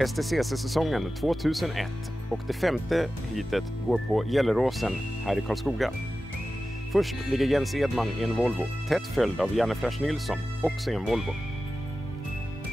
STCC-säsongen 2001 och det femte heatet går på Gelleråsen här i Karlskoga. Först ligger Jens Edman i en Volvo, tätt följd av Janne Flash Nilsson, också i en Volvo.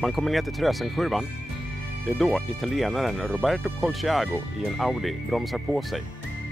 Man kommer ner till Trösenkurvan. Det är då italienaren Roberto Colciago i en Audi bromsar på sig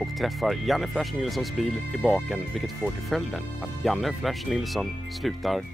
och träffar Janne Flash Nilssons bil i baken vilket får till följden att Janne Flash Nilsson slutar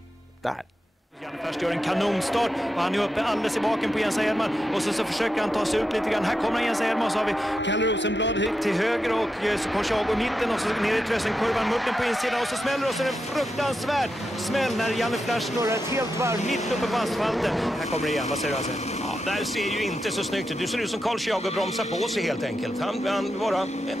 där. Janne Färst gör en kanonstart och han är uppe alldeles i baken på Jens Edman och så, så försöker han ta sig ut lite grann. Här kommer Jens Edman och så har vi Kalle Rosenblad till höger och eh, så Korsago i mitten och så ner i Trösenkurvan, Murten på insidan och så smäller det och så är det en fruktansvärd smäll när Janne Flash snurrar ett helt varv mitt uppe på asfalten. Här kommer det igen, vad säger du Hasse? Ja, där ser ju inte så snyggt ut. Du ser ut som Carl Schiago bromsar på sig helt enkelt. Han, han bara en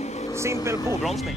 simpel påbromsning.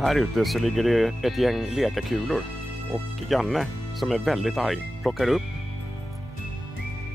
Här ute så ligger det ett gäng lekakulor och Janne som är väldigt arg, plockar upp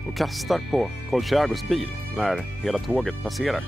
och kastar på Colchiagos bil när hela tåget passerar.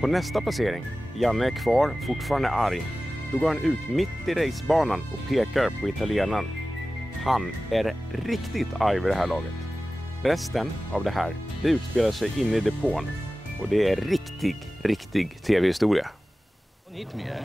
På nästa passering, Janne är kvar, fortfarande arg, då går han ut mitt i racebanan och pekar på italienaren. Han är riktigt arg vid det här laget. Resten av det här, det utspelar sig inne i depån och det är riktig, riktig tv-historia. Don't hit me, eh?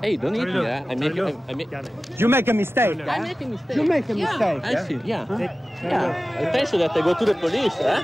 Hey, don't hit me, eh? I make, I, I make, You make a mistake. I make a mistake. You make a mistake. I see, yeah. Yeah. I penso that I go to the police, eh?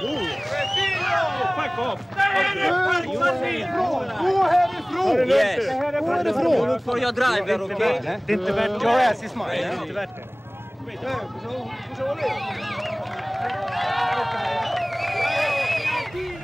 Yes. Gå härifrån. Look for your driver, okay? Det är inte värt Your ass is mine. Det är inte värt det.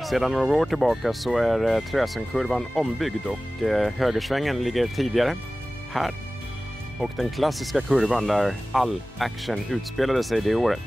Sedan några år tillbaka så är eh, Trösenkurvan ombyggd och eh, högersvängen ligger tidigare här. Och den klassiska kurvan där all action utspelade sig det året,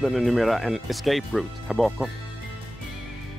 den är numera en escape route här bakom.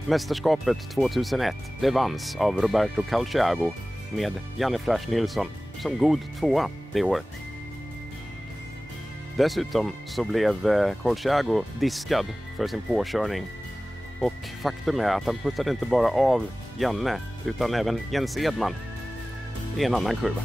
Mästerskapet 2001, det vanns av Roberto Calciago med Janne Flash Nilsson som god tvåa det året. Dessutom så blev eh, Colciago diskad för sin påkörning och faktum är att han puttade inte bara av Janne utan även Jens Edman i en annan kurva.